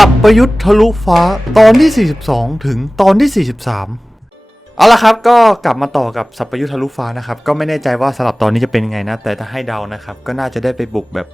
สับประยุทธ์ทะลุฟ้าตอนที่ 42 ถึงตอนที่ 43 เอาละครับก็กลับมาต่อกับสับประยุทธ์ทะลุฟ้านะครับ ก็ไม่แน่ใจว่าสลับตอนนี้จะเป็นยังไงนะ แต่ถ้าให้เดานะครับ ก็น่าจะได้ไปบุกแบบ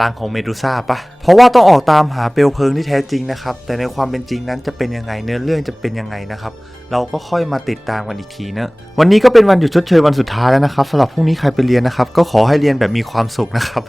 รังของเมดูซ่าปะเพราะว่าต้องออกตามหาเปลวเพลิงที่แท้จริงนะครับ แต่ในความเป็นจริงนั้นจะเป็นยังไงเนื้อเรื่องจะเป็นยังไงนะครับ เราก็ค่อยมาติดตามกันอีกทีเนอะวันนี้ก็เป็นวันหยุดชดเชยวันสุดท้ายแล้วนะครับสำหรับพรุ่งนี้ใครไปเรียนนะครับ ก็ขอให้เรียนแบบมีความสุขนะครับ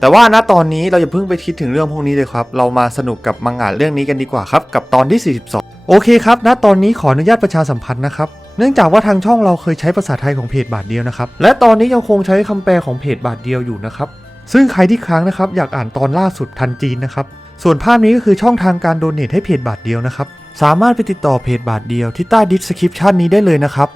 แต่ว่าณตอนนี้เราอย่าเพิ่งไปคิดถึงเรื่องพวกนี้เลยครับ เรามาสนุกกับมังงะเรื่องนี้กันดีกว่าครับ กับตอนที่ 42 โอเคครับ ณตอนนี้ขออนุญาตประชาสัมพันธ์นะครับเนื่องจากว่าทางช่องเราเคยใช้ภาษาไทยของเพจบาทเดียวนะครับ และตอนนี้ยังคงใช้คำแปลของเพจบาทเดียวอยู่นะครับ ซึ่งใครที่ค้างนะครับอยากอ่านตอนล่าสุดทันจีนนะครับ ส่วนภาพนี้ก็คือช่องทางการโดเนทให้เพจบาทเดียวนะครับ สามารถไปติดต่อเพจบาทเดียวที่ใต้ดิสคริปชันนี้ได้เลยนะครับ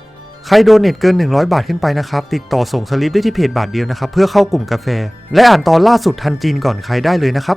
ใครโดเนทเกิน 100 บาทขึ้นไปนะครับ ติดต่อส่งสลิปได้ที่เพจบาทเดียวนะครับ เพื่อเข้ากลุ่มกาแฟ และอ่านตอนล่าสุดทันจีนก่อนใครได้เลยนะครับ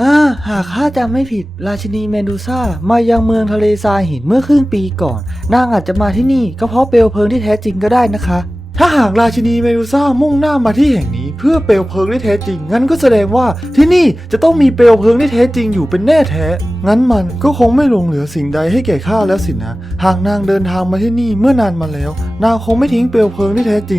อ่าหากข้าจำไม่ผิด ราชินีเมดูซ่ามายังเมืองทะเลทรายหินเมื่อครึ่งปีก่อน นางอาจจะมาที่นี่ก็เพราะเปลวเพลิงที่แท้จริงก็ได้นะคะ ถ้าหากราชินีเมดูซ่ามุ่งหน้ามาที่แห่งนี้ เพื่อเปลวเพลิงที่แท้จริง งั้นก็แสดงว่าที่นี่จะต้องมีเปลวเพลิงที่แท้จริงอยู่เป็นแน่แท้ งั้นมันก็คงไม่หลงเหลือสิ่งใดให้แก่ข้าแล้วสินะ หากนางเดินทางมาที่นี่เมื่อนานมาแล้ว นางคงไม่ทิ้งเปลวเพลิงที่แท้จริ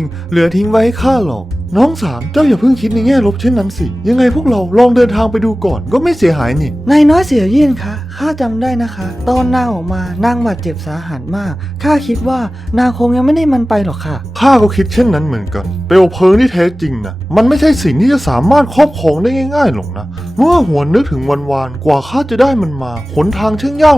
ง เหลือทิ้งไว้ให้ข้าหรอก น้องสามเจ้าอย่าเพิ่งคิดในแง่ลบเช่นนั้นสิ ยังไงพวกเราลองเดินทางไปดูก่อนก็ไม่เสียหายนี่ นายน้อยเสียเยี่ยนคะ ข้าจำได้นะคะ ตอนนางออกมานางบาดเจ็บสาหัสมาก ข้าคิดว่านางคงยังไม่ได้มันไปหรอกค่ะ ข้าก็คิดเช่นนั้นเหมือนกัน เปลวเพลิงที่แท้จริงนะมันไม่ใช่สิ่งที่จะสามารถครอบครองได้ง่ายๆหรอกนะ เมื่อหัวนนึกถึงวันวานกว่าข้าจะได้มันมาหนทางช่างยาก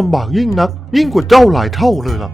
ลำบากยิ่งนัก ยิ่งกว่าเจ้าหลายเท่าเลยล่ะ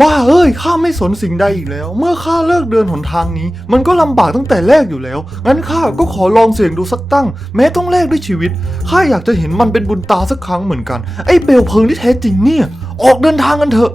บ้าเอ้ยข้าไม่สนสิ่งใดอีกแล้ว เมื่อข้าเลิกเดินหนทางนี้ มันก็ลำบากตั้งแต่แรกอยู่แล้ว งั้นข้าก็ขอลองเสี่ยงดูสักตั้ง แม้ต้องแลกด้วยชีวิตข้าอยากจะเห็นมันเป็นบุญตาสักครั้งเหมือนกัน ไอ้เปลเพลิงที่แท้จริงเนี่ย ออกเดินทางกันเถอะ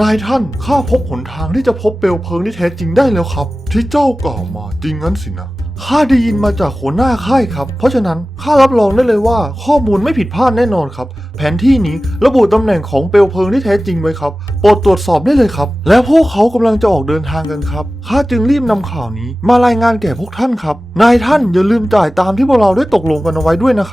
นายท่านข้าพบหนทางที่จะพบเปลวเพลิงที่แท้จริงได้แล้วครับ ที่เจ้ากล่าวมาจริงงั้นสินะ ข้าได้ยินมาจากหัวหน้าค่ายครับ เพราะฉะนั้นข้ารับรองได้เลยว่าข้อมูลไม่ผิดพลาดแน่นอนครับ แผนที่นี้ระบุตำแหน่งของเปลวเพลิงที่แท้จริงไว้ครับ โปรดตรวจสอบได้เลยครับ และพวกเขากำลังจะออกเดินทางกันครับ ข้าจึงรีบนำข่าวนี้ มารายงานแก่พวกท่านครับ นายท่านอย่าลืมจ่ายตามที่พวกเราได้ตกลงกันเอาไว้ด้วยนะค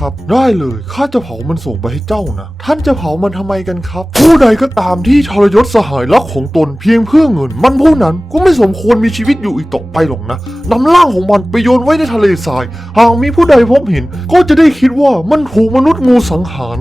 รับ ได้เลยข้าจะเผามันส่งไปให้เจ้านะ ท่านจะเผามันทำไมกันครับ ผู้ใดก็ตามที่ทรยศสหายรักของตนเพียงเพื่อเงิน มันผู้นั้นก็ไม่สมควรมีชีวิตอยู่อีกต่อไปหรอกนะนำร่างของมันไปโยนไว้ในทะเลทราย หากมีผู้ใดพบเห็น ก็จะได้คิดว่ามันถูกมนุษย์งูสังหาร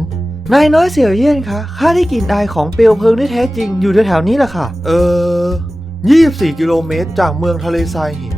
นายน้อยเสียเยี่ยนคะ ข้าได้กลิ่นอายของเปลวเพลิงที่แท้จริงอยู่แถวๆนี้แหละค่ะ เออ 24 กิโลเมตรจากเมืองทะเลทรายหิน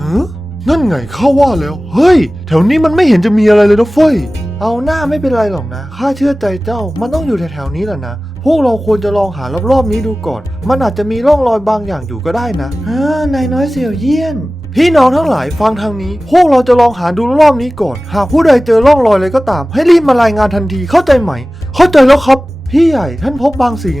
ฮะนั่นไงเข้าว่าแล้ว เฮ้ย แถวนี้มันไม่เห็นจะมีอะไรเลยนะเฟ้ย เอาหน้าไม่เป็นไรหรอกนะ ข้าเชื่อใจเจ้า มันต้องอยู่แถวๆนี้แหละนะ พวกเราควรจะลองหารอบๆนี้ดูก่อน มันอาจจะมีร่องรอยบางอย่างอยู่ก็ได้นะฮ่านายน้อยเสียวเยี่ยน พี่น้องทั้งหลายฟังทางนี้ พวกเราจะลองหาดูรอบนี้ก่อน หากผู้ใดเจอร่องรอยอะไรก็ตาม ให้รีบมารายงานทันทีเข้าใจไหม เข้าใจแล้วครับ พี่ใหญ่ท่านพบบางสิ่งอ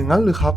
ย่างนั้นหรือครับ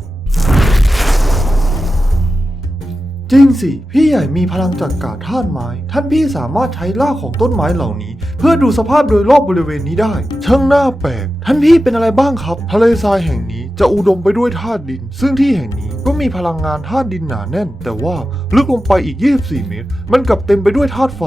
จริงสิ พี่ใหญ่มีพลังจักกาธาตุไม้ ท่านพี่สามารถใช้รากของต้นไม้เหล่านี้ พื่อดูสภาพโดยรอบบริเวณนี้ได้ ช่างน่าแปลก ท่านพี่เป็นอะไรบ้างครับ ทะเลทรายแห่งนี้จะอุดมไปด้วยธาตุดิน ซึ่งที่แห่งนี้ก็มีพลังงานธาตุดินหนาแน่น แต่ว่าลึกลงไปอีก 24 เมตร มันกลับเต็มไปด้วยธาตุไฟ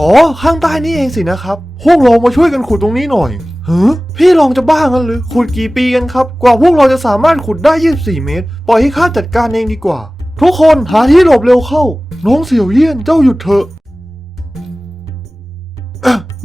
อ๋อ ข้างใต้นี่เองสินะครับ พวกเรามาช่วยกันขุดตรงนี้หน่อยเฮ้พี่ลองจะบ้างั้นหรือ ขุดกี่ปีกันครับ กว่าพวกเราจะสามารถขุดได้ 24 เมตร ปล่อยให้ข้าจัดการเองดีกว่า ทุกคนหาที่หลบเร็วเข้า น้องเสี่ยวเยี่ยนเจ้าหยุดเถอะ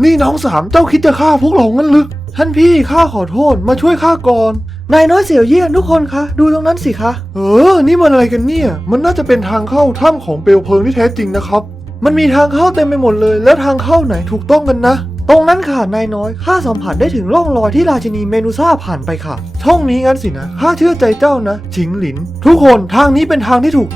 นี่น้องสามเจ้าคิดจะฆ่าพวกเรางั้นลึกท่านพี่ข้าขอโทษมาช่วยข้าก่อน นายน้อยเสียวเยี่ยนทุกคนคะ ดูตรงนั้นสิคะ เออ นี่มันอะไรกันเนี่ย มันน่าจะเป็นทางเข้าถ้ำของเปลวเพลิงที่แท้จริงนะครับ มันมีทางเข้าเต็มไปหมดเลย แล้วทางเข้าไหนถูกต้องกันนะ ตรงนั้นค่ะนายน้อยข้าสัมผัสได้ถึงร่องรอยที่ราชินีเมนูซ่าผ่านไปค่ะ ช่องนี้งั้นสินะข้าเชื่อใจเจ้านะฉิงหลิน ทุกคนทางนี้เป็นทางที่ถูก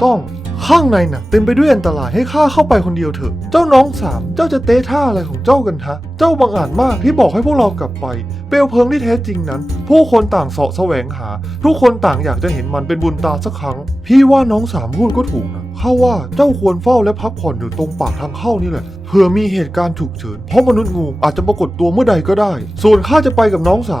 ต้อง ข้างในน่ะเต็มไปด้วยอันตรายให้ข้าเข้าไปคนเดียวเถอะ เจ้าน้องสามเจ้าจะเตะท่าอะไรของเจ้ากันฮะเจ้าบังอาจมากที่บอกให้พวกเรากลับไป เปลวเพลิงที่แท้จริงนั้น ผู้คนต่างเสาะแสวงหา ทุกคนต่างอยากจะเห็นมันเป็นบุญตาสักครั้ง พี่ว่าน้องสามพูดก็ถูกนะข้าว่าเจ้าควรเฝ้าและพักผ่อนอยู่ตรงปากทางเข้านี่แหละเผื่อมีเหตุการณ์ฉุกเฉินเพราะมนุษย์งูอาจจะปรากฏตัวเมื่อใดก็ได้ ส่วนข้าจะไปกับน้องสา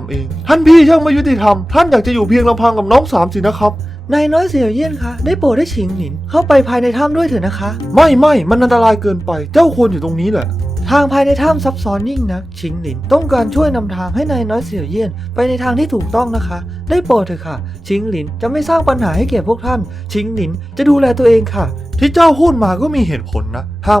มเอง ท่านพี่ช่างไม่ยุติธรรม ท่านอยากจะอยู่เพียงลำพังกับน้องสามสินะครับ นายน้อยเสียวเยี่ยนคะ ได้โปรดได้ฉิงหนิน เข้าไปภายในถ้ำด้วยเถอะนะคะ ไม่ไม่มันอันตรายเกินไป เจ้าควรอยู่ตรงนี้แหละถ้าางภายในถ้ำซับซ้อนยิ่งนัก ชิงหลิน ต้องการช่วยนำทางให้นายน้อยเสี่ยวเยี่ยนไปในทางที่ถูกต้องนะคะ ได้โปรดเถอะค่ะ ชิงหลินจะไม่สร้างปัญหาให้แก่พวกท่าน ชิงหลินจะดูแลตัวเองค่ะ ที่เจ้าพูดมาก็มีเหตุผลนะ หาก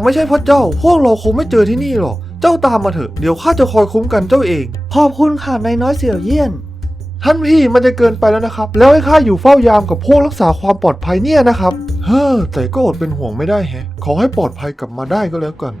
ไม่ใช่เพราะเจ้า พวกเราคงไม่เจอที่นี่หรอก เจ้าตามมาเถอะ เดี๋ยวข้าจะคอยคุ้มกันเจ้าเอง ขอบคุณค่ะนายน้อยเสี่ยวเยี่ยน ท่านพี่มันจะเกินไปแล้วนะครับ แล้วให้ข้าอยู่เฝ้ายามกับพวกรักษาความปลอดภัยเนี่ยนะครับ เฮ้อแต่ก็อดเป็นห่วงไม่ได้แฮะ ขอให้ปลอดภัยกลับมาได้ก็แล้วกัน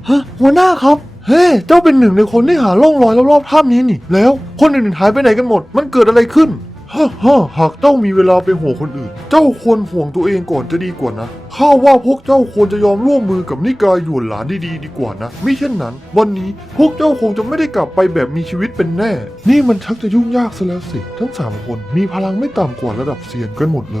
ฮะหัวหน้าครับ เฮ้เจ้าเป็นหนึ่งในคนที่หาล่องรอยรอบๆถ้ำนี้นี่ แล้วคนอื่นๆหายไปไหนกันหมด มันเกิดอะไรขึ้น ฮ่าฮ่าหากเจ้ามีเวลาไปห่วงคนอื่น เจ้าควรห่วงตัวเองก่อนจะดีกว่านะ ข้าว่าพวกเจ้าควรจะยอมร่วมมือกับนิกายหยวนหลานดีๆดีกว่านะม่เช่นนั้น วันนี้พวกเจ้าคงจะไม่ได้กลับไปแบบมีชีวิตเป็นแน่ นี่มันชักจะยุ่งยากซะแล้วสิ ทั้งสามคนมีพลังไม่ต่ำกว่าระดับเซียนกันหมดเล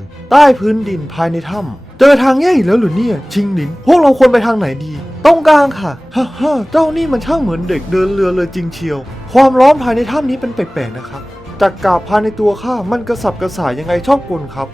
ย ใต้พื้นดินภายในถ้ำเจอทางแยกอีกแล้วหรือเนี่ย ชิงหลิน พวกเราควรไปทางไหนดีตรงกลางค่ะฮ่าฮ่าเจ้านี่มันช่างเหมือนเด็กเดินเรือเลยจริงเชียว ความร้อนภายในถ้ำนี้เป็นแปลกๆนะครับ จากกาบภายในตัวข้ามันกระสับกระส่ายยังไงชอบกลครับ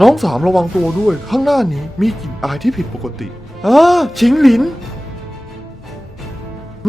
น้องสามระวังตัวด้วย ข้างหน้านี้มีกลิ่นอายที่ผิดปกติอ่าชิงหลิน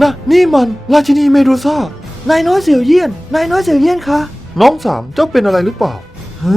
นะนี่มันราชินีเมดูซ่านายน้อยเสี่ยวเยี่ยนนายน้อยเสี่ยวเยี่ยนคะน้องสามเจ้าเป็นอะไรหรือเปล่าฮึ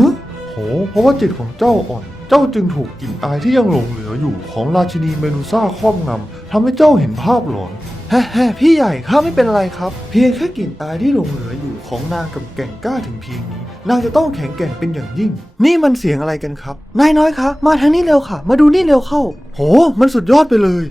โหเพราะว่าจิตของเจ้าอ่อน เจ้าจึงถูกกลิ่นอายที่ยังหลงเหลืออยู่ของราชินีเมดูซ่าครอบงำทำให้เจ้าเห็นภาพหลอนแฮ่แฮ่พี่ใหญ่ข้าไม่เป็นไรครับ เพียงแค่กลิ่นอายที่หลงเหลืออยู่ของนางกับแก่งกล้าถึงเพียงนี้ นางจะต้องแข็งแกร่งเป็นอย่างยิ่ง นี่มันเสียงอะไรกันครับ นายน้อยคะ มาทางนี้เร็วค่ะ มาดูนี่เร็วเข้า โห มันสุดยอดไปเลย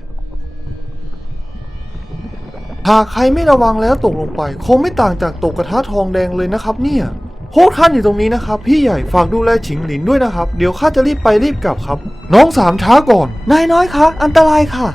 หากใครไม่ระวังแล้วตกลงไป คงไม่ต่างจากตกกระทะทองแดงเลยนะครับเนี่ย พวกท่านอยู่ตรงนี้นะครับ พี่ใหญ่ฝากดูแลฉิงหลินด้วยนะครับ เดี๋ยวข้าจะรีบไปรีบกลับครับ น้องสามช้าก่อน นายน้อยคะ อันตรายค่ะ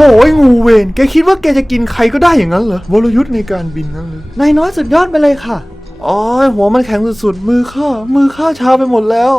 โอ้งูเวนแกคิดว่าแกจะกินใครก็ได้อย่างนั้นเหรอวรยุทธ์ในการบินนั้นเลยนายน้อยสุดยอดไปเลยค่ะอ๋อหัวมันแข็งสุดๆมือข้ามือข้าชาไปหมดแล้ว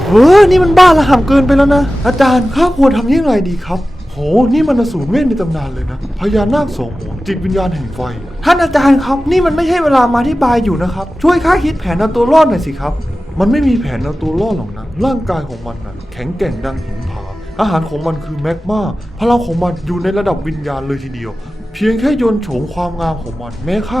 เฮ้ยนี่มันบ้าระห่ำเกินไปแล้วนะ อาจารย์ข้าควรทำยังไงดีครับ โห นี่มันอสูรเวทในตำนานเลยนะ พญานาคสองหัวจิตวิญญาณแห่งไฟ ท่านอาจารย์ครับ นี่มันไม่ใช่เวลามาที่บายอยู่นะครับ ช่วยข้าคิดแผนเอาตัวรอดหน่อยสิครับ มันไม่มีแผนเอาตัวรอดหรอกนะ ร่างกายของมันน่ะ แข็งแกร่งดังหินผา อาหารของมันคือแมกมาพลังของมันอยู่ในระดับวิญญาณเลยทีเดียว เพียงแค่โยนโฉมความงามของมัน แม้ข้า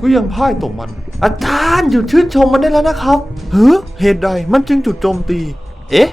ก็ยังพ่ายต่อมัน อาจารย์หยุดชื่นชมมันได้แล้วนะครับเฮ้เหตุใดมันจึงจุดโจมตี เอ๊ะ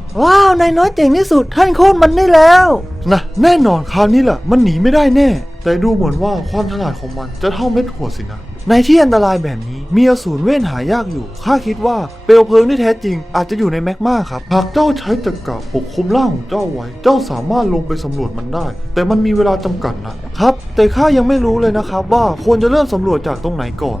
ว้าวนายน้อยเจ๋งที่สุดท่านโค่นมันได้แล้ว นะแน่นอนคราวนี้แหละมันหนีไม่ได้แน่ แต่ดูเหมือนว่าความฉลาดของมันจะเท่าเม็ดถั่วสินะ ในที่อันตรายแบบนี้มีอสูรเว้นหายากอยู่ ข้าคิดว่าเปลวเพลิงที่แท้จริง อาจจะอยู่ในแมกมาครับ หากเจ้าใช้จักระปกคลุมร่างของเจ้าไว้ เจ้าสามารถลงไปสำรวจมันได้ แต่มันมีเวลาจำกัดนะครับ แต่ข้ายังไม่รู้เลยนะครับว่าควรจะเริ่มสำรวจจากตรงไหนก่อน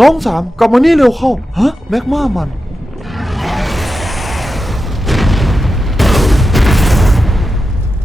น้องสามกลับมานี่เร็วเข้า ฮะ แมกมามัน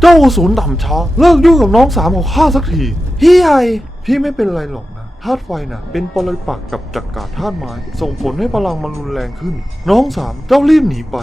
เจ้าอสูรต่ำช้าเลิกยุ่งกับน้องสามของข้าสักที พี่ใหญ่พี่ไม่เป็นไรหรอกนะ ธาตุไฟน่ะ เป็นปรปักษ์กับจักรธาตุไม้ ส่งผลให้พลังมันรุนแรงขึ้น น้องสามเจ้ารีบหนีไป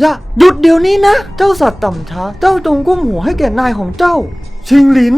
อย่าหยุดเดี๋ยวนี้นะ เจ้าสัตว์ต่ำช้า เจ้าจงก้มหัวให้แก่นายของเจ้า ชิงหลิน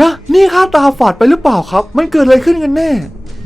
นะ นี่ข้าตาฝาดไปหรือเปล่าครับ มันเกิดอะไรขึ้นกันแน่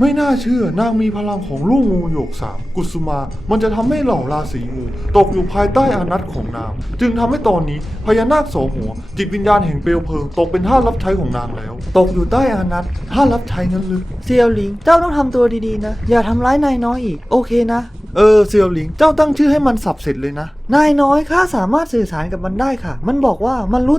ไม่น่าเชื่อนางมีพลังของลูกงูโยกสามกุสุมา มันจะทำให้เหล่าราศีงูตกอยู่ภายใต้อานัตของนาง จึงทำให้ตอนนี้พญานาคสองหัว จิตวิญญาณแห่งเปลวเพลิง ตกเป็นท่าสรับใช้ของนางแล้ว ตกอยู่ใต้อานัตท่าสรับใช้งั้นหรือเซียวหลิง เจ้าต้องทำตัวดีๆนะ อย่าทำร้ายนายน้อยอีก โอเคนะ เออเซียวหลิง เจ้าตั้งชื่อให้มันสับเสร็จเลยนะ นายน้อยข้าสามารถสื่อสารกับมันได้ค่ะ มันบอกว่ามันรู้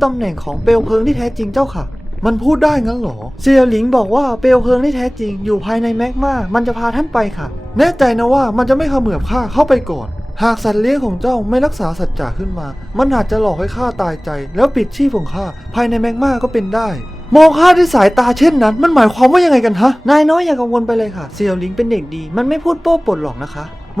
ตำแหน่งของเปลวเพลิงที่แท้จริงเจ้าค่ะ มันพูดได้งั้นเหรอ เซียวหลิงบอกว่าเปลวเพลิงที่แท้จริงอยู่ภายในแมกมา มันจะพาท่านไปค่ะ แน่ใจนะว่ามันจะไม่เขมือบข้าเข้าไปก่อน หากสัตว์เลี้ยงของเจ้าไม่รักษาสัจจะขึ้นมา มันอาจจะหลอกให้ข้าตายใจ แล้วปิดชีพของข้าภายในแมกมาก็เป็นได้ มองข้าด้วยสายตาเช่นนั้น มันหมายความว่ายังไงกันฮะ นายน้อยอย่ากังวลไปเลยค่ะ เซียวหลิงเป็นเด็กดี มันไม่พูดโป้ปดหรอกนะคะ ไ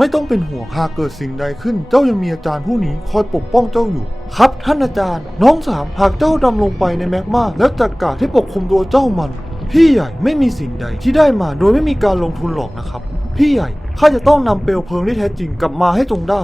ม่ต้องเป็นห่วงหากเกิดสิ่งใดขึ้น เจ้ายังมีอาจารย์ผู้นี้คอยปกป้องเจ้าอยู่ ครับท่านอาจารย์ น้องสามหากเจ้าดำลงไปในแมกมาแล้วจัดการที่ปกคลุมตัวเจ้ามัน พี่ใหญ่ไม่มีสิ่งใดที่ได้มาโดยไม่มีการลงทุนหรอกนะครับ พี่ใหญ่ข้าจะต้องนำเปลวเพลิงที่แท้จริงกลับมาให้จงได้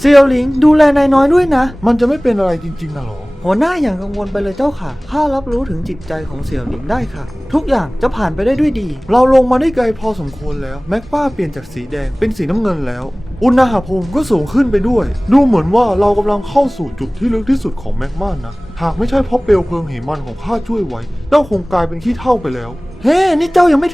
เซียวหลิงดูแลนายน้อยด้วยนะ มันจะไม่เป็นอะไรจริงๆนะหรอ หัวหน้าอย่างกังวลไปเลยเจ้าค่ะ ข้ารับรู้ถึงจิตใจของเสี่ยวหลิงได้ค่ะ ทุกอย่างจะผ่านไปได้ด้วยดี เราลงมาได้ไกลพอสมควรแล้ว แม็กป้าเปลี่ยนจากสีแดงเป็นสีน้ำเงินแล้ว อุณหภูมิก็สูงขึ้นไปด้วย ดูเหมือนว่าเรากำลังเข้าสู่จุดที่ลึกที่สุดของแม็กมานะ หากไม่ใช่เพราะเปลวเพลิงเหมันของข้าช่วยไว้ เจ้าคงกลายเป็นขี้เท่าไปแล้ว เฮ้ นี่เจ้ายังไม่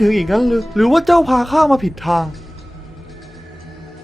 ถึงอีกนั้นหรือ หรือว่าเจ้าพาข้ามาผิดทาง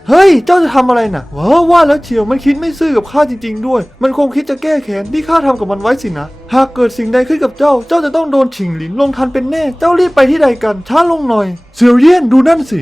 เฮ้ย เจ้าจะทำอะไรน่ะว้าว่าแล้วเชียวมันคิดไม่ซื่อกับข้าจริง ๆ ด้วย มันคงคิดจะแก้แค้นที่ข้าทำกับมันไว้สินะ หากเกิดสิ่งใดขึ้นกับเจ้า เจ้าจะต้องโดนฉิงหลินลงทันเป็นแน่ เจ้ารีบไปที่ใดกัน ช้าลงหน่อย เซียวเยี่ยนดูนั่นสิ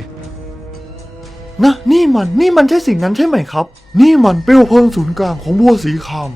นะ นี่มัน นี่มันใช่สิ่งนั้นใช่ไหมครับ นี่มันเปลวเพลิงศูนย์กลางของบัวสีคาม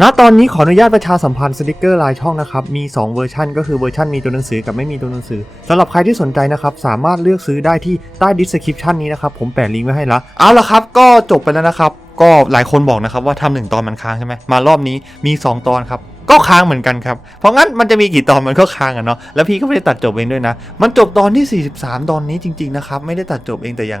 ณตอนนี้ขออนุญาตประชาสัมพันธ์สติกเกอร์ลายช่องนะครับ มี 2 เวอร์ชันก็คือเวอร์ชันมีตัวหนังสือกับไม่มีตัวหนังสือสำหรับใครที่สนใจนะครับ สามารถเลือกซื้อได้ที่ใต้ดิสคริปชันนี้นะครับ ผมแปะลิงก์ไว้ให้ละเอาละครับ ก็จบไปแล้วนะครับ ก็หลายคนบอกนะครับว่าทำหนึ่งตอนมันค้างใช่ไหมมารอบนี้มี 2 ตอนครับ ก็ค้างเหมือนกันครับ เพราะงั้นมันจะมีกี่ตอนมันก็ค้างอะเนาะ แล้วพี่ก็ไม่ได้ตัดจบเองด้วยนะ มันจบตอนที่ 43 ตอนนี้จริงๆนะครับ ไม่ได้ตัดจบเองแต่อย่า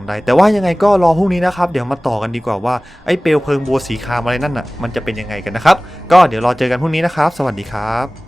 งใด แต่ว่ายังไงก็รอพรุ่งนี้นะครับ เดี๋ยวมาต่อกันดีกว่าว่าไอ้เปลวเพลิงบัวสีคามอะไรนั่นอะ มันจะเป็นยังไงกันนะครับ ก็เดี๋ยวรอเจอกันพรุ่งนี้นะครับ สวัสดีครับ